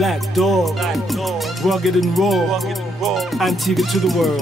Black dog, Black dog. rugged and raw, rugged and raw, Antigua to the world.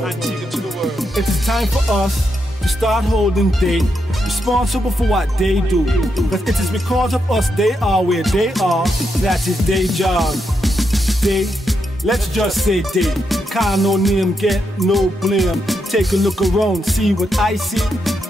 It is time for us to start holding they responsible for what they do. Because it is because of us they are where they are. That is their job. They, let's just say they. Can't no name get no blame. Take a look around, see what I see.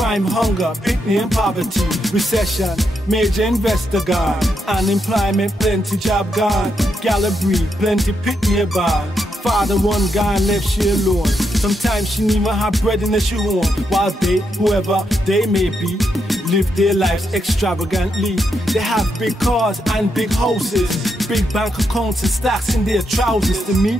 Crime, hunger, picnic and poverty, recession, major investor gone, unemployment, plenty job gone, gallery, plenty pit nearby. Father one guy left she alone. Sometimes she even have bread in the shoe home, while they, whoever they may be, live their lives extravagantly. They have big cars and big houses, big bank accounts and stacks in their trousers. To me,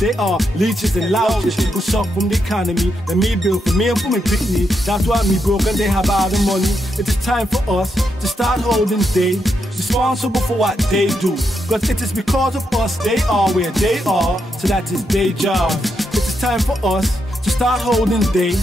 they are leeches and louches who suck from the economy. They me build for me and for me picnic. That's why me broken, they have all the money. It is time for us to start holding they responsible for what they do. Cause it is because of us they are where they are, so that is their job. It is time for us to start holding they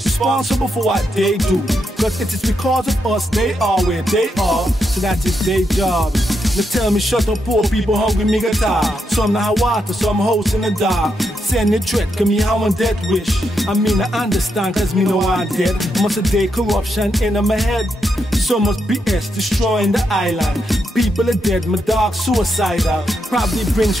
responsible for what they do. Cause it is because of us they are where they are, so that is their job. Now tell me shut up poor people hungry me tired Some now water, some host in the dark. Send the threat, give me how I'm dead wish. I mean I understand cause me know I'm dead. Must a day corruption in my head. So much BS destroying the island. People are dead, my dog suicidal. Probably brings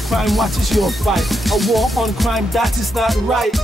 crime, what is your fight? A war on crime, that is not right.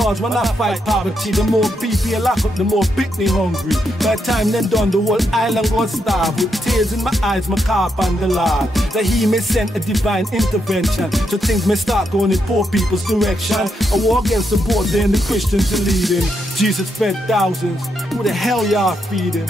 Cause when I fight poverty. The more people you lock up, the more picnic hungry. By the time then done, the whole island goes starve. With tears in my eyes, my carp on the Lord. That he may send a divine intervention. So things may start going in poor people's direction. A war against the board, then the Christians are leading. Jesus fed thousands. Who the hell y'all feeding?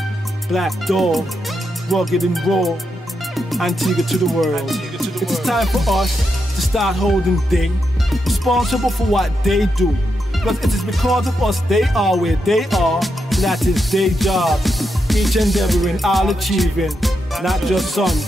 Black dog, rugged and raw, Antigua to the world. It's time for us to start holding they responsible for what they do. Because it is because of us they are where they are, that is their job. Each endeavoring, all achieving, not just some.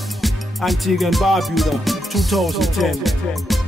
Antigua and Barbuda, 2010.